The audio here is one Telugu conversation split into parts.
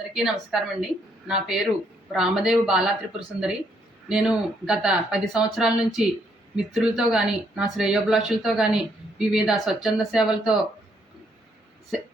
అందరికీ నమస్కారం అండి నా పేరు రామదేవ్ బాలా త్రిపుర సుందరి. నేను గత పది సంవత్సరాల నుంచి మిత్రులతో కానీ నా శ్రేయోభిలాషులతో కానీ వివిధ స్వచ్ఛంద సేవలతో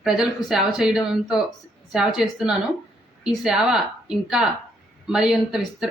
ప్రజలకు సేవ చేయడంతో సేవ చేస్తున్నాను. ఈ సేవ ఇంకా మరింత విస్తృ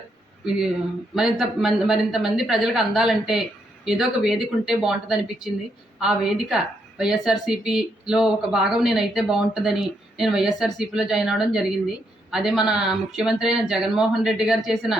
మరింత మం- మరింత మంది ప్రజలకు అందాలంటే ఏదో ఒక వేదిక ఉంటే బాగుంటుంది అనిపించింది ఆ వేదిక వైఎస్ఆర్సీపీలో ఒక భాగం నేనైతే బాగుంటుందని నేను వైఎస్ఆర్సీపీలో జాయిన్ అవడం జరిగింది. అదే మన ముఖ్యమంత్రి అయిన జగన్మోహన్ రెడ్డి గారు చేసిన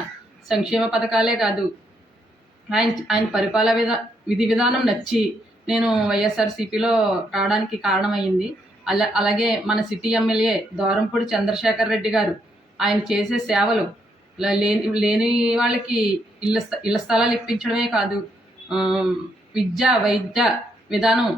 సంక్షేమ పథకాలే కాదు ఆయన ఆయన పరిపాలన విధా విధి విధానం నచ్చి నేను వైఎస్ఆర్సీపీలో రావడానికి కారణమైంది. అలా అలాగే మన సిటీ ఎమ్మెల్యే దోరంపూడి చంద్రశేఖర్ రెడ్డి గారు ఆయన చేసే సేవలు లేని లేని వాళ్ళకి ఇళ్ళ స్థ- ఇళ్ళ స్థలాలు ఇప్పించడమే కాదు విద్య వైద్య విధానం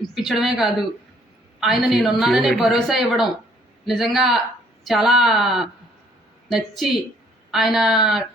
ఇప్పించడమే కాదు. ఆయన నేనున్నాననే భరోసా ఇవ్వడం నిజంగా చాలా నచ్చి ఆయన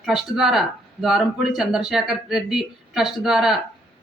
ట్రస్ట్ ద్వారా ద్వారంపూడి చంద్రశేఖర్ రెడ్డి ట్రస్ట్ ద్వారా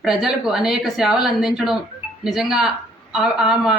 ప్రజలకు అనేక సేవలు అందించడం నిజంగా ఆ- ఆ మా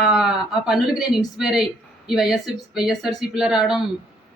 ఆ పనులకి నేను ఇన్స్పైర్ అయ్యి ఈ వైఎస్ వైఎస్ఆర్సీపీలో రావడం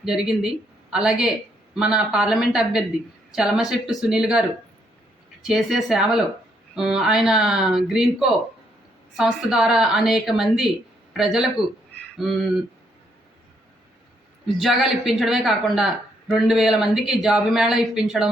జరిగింది. అలాగే మన పార్లమెంట్ అభ్యర్థి చలమశెట్టు సునీల్ గారు చేసే సేవలు ఆయన గ్రీన్కో సంస్థ ద్వారా అనేక మంది ప్రజలకు ఉద్యోగాలు ఇప్పించడమే కాకుండా రెండు వేల మందికి జాబ్ మేళ ఇప్పించడం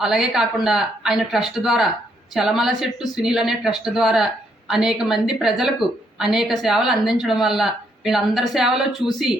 అలాగే కాకుండా ఆయన ట్రస్ట్ ద్వారా చలమల చెట్టు సునీల్ అనే ట్రస్ట్ ద్వారా అనేక మంది ప్రజలకు అనేక సేవలు అందించడం వల్ల వీళ్ళందరి సేవలు చూసి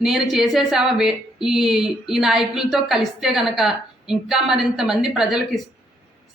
నేను చేసే సేవ వే ఈ ఈ నాయకులతో కలిస్తే గనక ఇంకా మరింత మంది ప్రజలకి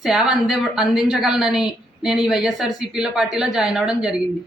సేవ అంది అందించగలనని నేను ఈ వైఎస్ఆర్సీపీలో పార్టీలో జాయిన్ అవ్వడం జరిగింది.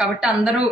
కాబట్టి అందరూ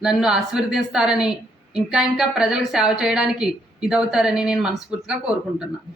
నన్ను ఆశీర్వదిస్తారని ఇంకా ఇంకా ప్రజలకు సేవ చేయడానికి ఇదవుతారని నేను మనస్ఫూర్తిగా కోరుకుంటున్నాను.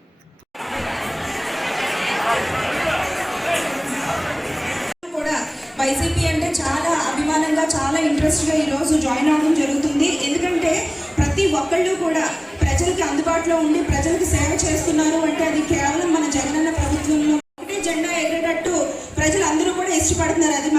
కూడా వైసీపీ అంటే చాలా అభిమానంగా చాలా ఇంట్రెస్ట్గా ఈరోజు జాయిన్ అవ్వడం జరుగుతుంది. ఎందుకంటే ప్రతి ఒక్కళ్ళు కూడా ప్రజలకి అందుబాటులో ఉండి ప్రజలకు సేవ చేస్తున్నారు అంటే అది కేవలం మన జగనన్న ప్రభుత్వంలో ఒకటే జెండా ఎగరేటట్టు ప్రజలు అందరూ కూడా ఇష్టపడుతున్నారు అది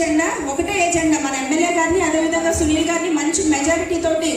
ఎజెండా జెండా ఒకటే ఎజెండా మన ఎమ్మెల్యే గారిని అదేవిధంగా సునీల్ గారిని మంచి మెజారిటీ తోటి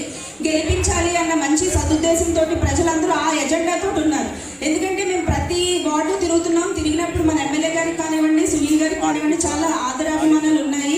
గెలిపించాలి అన్న మంచి సదుద్దేశంతో ప్రజలందరూ ఆ ఎజెండాతో ఉన్నారు ఎందుకంటే మేము ప్రతి వార్డు తిరుగుతున్నాం తిరిగినప్పుడు మన ఎమ్మెల్యే గారికి కానివ్వండి సునీల్ గారికి కానివ్వండి చాలా ఆదరాభిమానాలు ఉన్నాయి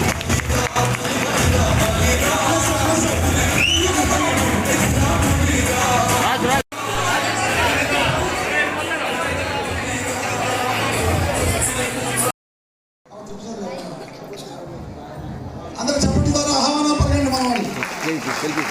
వాళ్ళు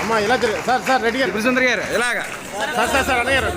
అమ్మా ఇలా తిరగ సార్ సార్ రెడీ గారు సుందర్ గారు ఇలాగా సార్ సార్ సార్ అన్నయ్య గారు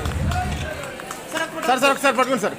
సార్ సార్ ఒకసారి పట్టుకోండి సార్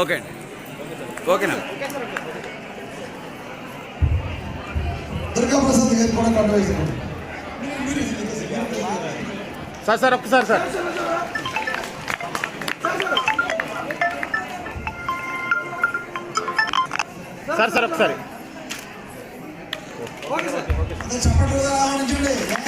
ఓకే అండి ఓకేనా దుర్గా ప్రసాద్ గారు కూడా కంట్రోల్ సార్ సార్ ఒక్కసారి సార్ సార్ సార్ ఒకసారి అందరూ చెప్పండి ద్వారా ఆహ్వానించండి